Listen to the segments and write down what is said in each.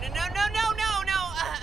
No, no, no, no, no, no. Uh,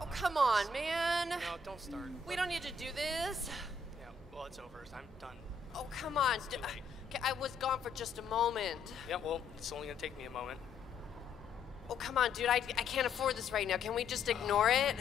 oh, come on, man. No, don't start. We don't need to do this. Yeah, well, it's over. I'm done. Oh, come on. It's too late. Okay, I was gone for just a moment. Yeah, well, it's only gonna take me a moment. Oh, come on, dude. I, I can't afford this right now. Can we just ignore it?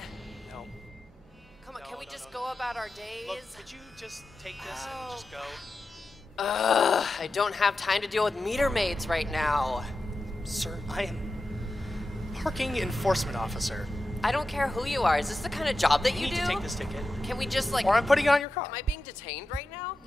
No. Come on, No, can we no, just no, go about our days? Look, could you just take this and just go? Ugh, I don't have time to deal with meter maids right now. Sir, I am parking enforcement officer. I don't care who you are. Is this the kind of job that You you need do? to take this ticket. Can we just like? Or I'm putting it on your car. Am I being detained right now?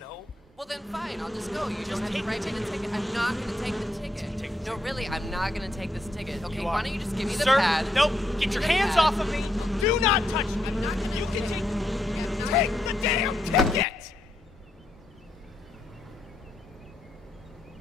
No. Well then, fine. I'll just go. You just Just have to take the write me the ticket. I'm not gonna take the ticket. Take the no, really, I'm not gonna take this ticket. Okay, why don't you just give me the Sir, pad? nope. Get your hands pad. off of me. Do not touch me. I'm not gonna. You can take. Take the damn ticket.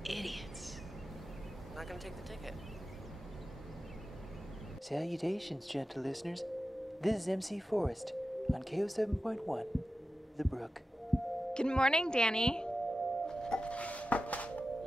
Idiots. I'm not gonna take the ticket. Salutations, gentle listeners. This is MC Forrest on KO 7.1, The Brook. Good morning, Danny.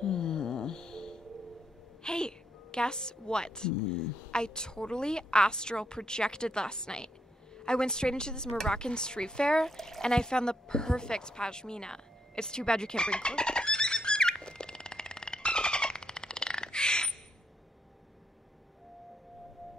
Hmm. Hey, guess what? Hmm. I totally astral projected last night. I went straight into this Moroccan street fair and I found the perfect pashmina. It's too bad you can't bring clothes.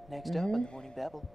Next up on the mm-hmm. Morning Babble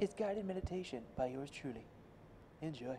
is Guided Meditation by yours truly. Enjoy.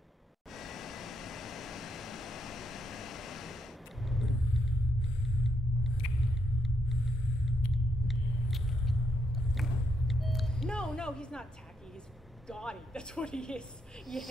No, no, he's not tacky. He's gaudy. That's what he is. Yeah.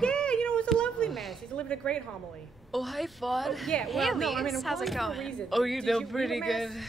yeah, you know, it was a lovely mass. He delivered a great homily. Oh, hi, Fudd. Oh, yeah, Hey, well, no, I mean, how's it for a going? reason. Oh, you Did know read the pretty mass? good.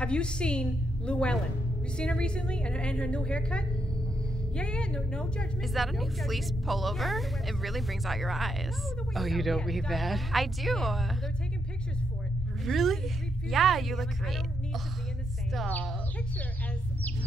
Have you seen Llewellyn? Have you seen her recently and her, and her new haircut? Yeah, yeah, no, no judgment. Is that a no new judgment. fleece pullover? Yeah, It really brings out your eyes. No, Oh, you don't yeah, read that? I do. They're taking pictures for it. Really? see the three pieces Yeah, you look like, I great. don't need to be in the same Stop. picture as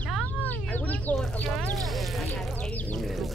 No, you I wouldn't look call it a lovely good. mass. I had aged a little.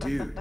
Dude.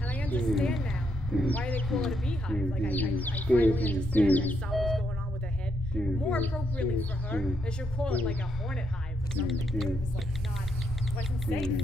And I understand now why they call it a beehive. Like, I, I, I finally understand I saw what's going on with her head. More appropriately for her, they should call it like a hornet hive or something. It was like not, wasn't safe.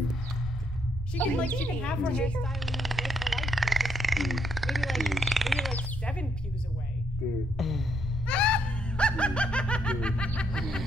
She can like, she can have her hairstyle and live her life. but it's just Maybe like, maybe like seven pews away.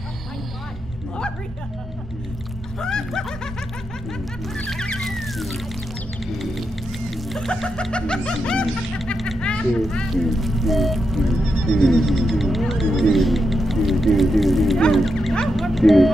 oh my god, Gloria! I'm,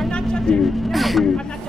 not judging. No, I'm not judging.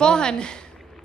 Fawn!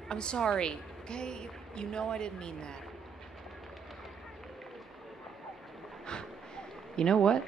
I'm sorry. Okay, you know I didn't mean that. You know what?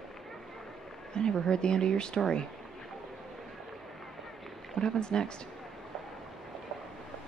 I never heard the end of your story. What happens next?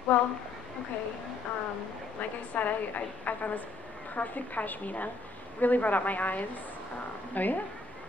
Well, okay. Um, like I said, I, I, I found this perfect pashmina. Really brought out my eyes. Um, Oh, yeah?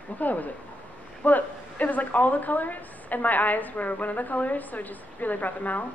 What color was it? well, it, it was like all the colors, and my eyes were one of the colors, so it just really brought them out.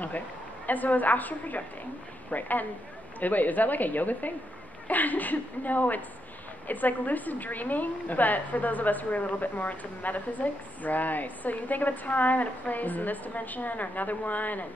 Okay. And so it was astral projecting. Right. And Uh, Wait, is that like a yoga thing? no, it's it's like lucid dreaming, Okay. but for those of us who are a little bit more into metaphysics. Right. So you think of a time and a place Mhm. in this dimension or another one, and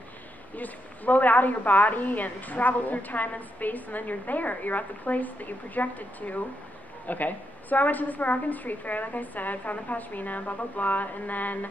you just float out of your body and travel cool. through time and space, and then you're there. You're at the place that you projected to. Okay. So I went to this Moroccan street fair, like I said, found the pashmina, blah blah blah, and then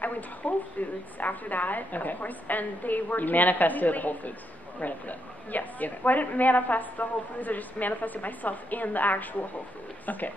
I went to Whole Foods after that, Okay. of course, and they were You manifested at the Whole Foods right after that. Yes. Okay. Well, I didn't manifest the Whole Foods. I just manifested myself in the actual Whole Foods. Okay.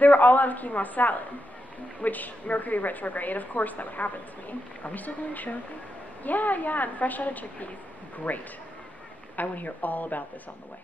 They were all out of quinoa salad, which Mercury retrograde. Of course, that would happen to me. Are we still going shopping? Yeah, yeah, I'm fresh out of chickpeas. Great. I want to hear all about this on the way.